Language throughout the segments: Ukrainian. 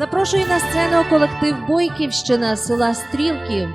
Запрошую на сцену колектив Бойківщина села Стрілки.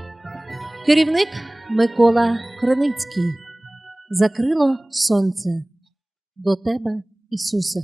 Керівник Микола Криницький. Закрило сонце до тебе, Ісусе.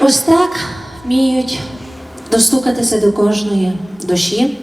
Ось так вміють достукатися до кожної душі.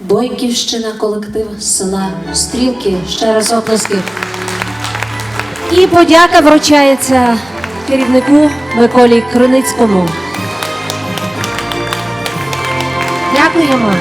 Бойківщина, колектив села Стрілки. Ще раз оплески. І подяка вручається керівнику Миколі Криницькому. Дякуємо.